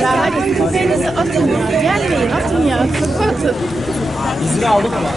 Ya hadi küpeğinizi atın ya. Gelmeyin atın ya. Kapı atın. İzni aldık mı?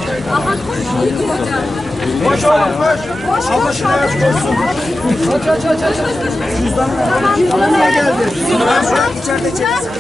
Koş oğlum koş. Al başını aç koşsun. Aç aç aç aç. Cüzdanı almaya geldi. Şu an içeride çeksin.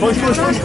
Koş koş koş.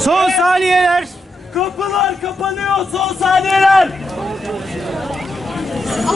Son saniyeler. Kapılar kapanıyor son saniyeler.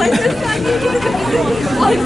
Ay sen Ay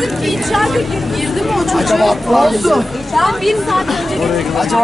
sizin bir içeride gir- girdi mi o çocuk? Acaba? Ben bir saat önce gittim. Acaba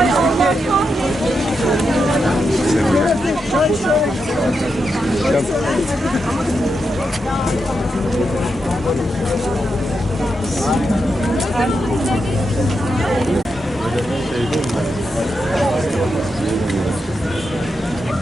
Ay Allah kahretsin.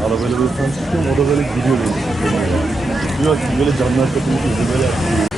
Arabayla böyle sen çıkıyorum, o da böyle gidiyor benim. Yok, böyle camlar kapılmış, böyle yapıyor.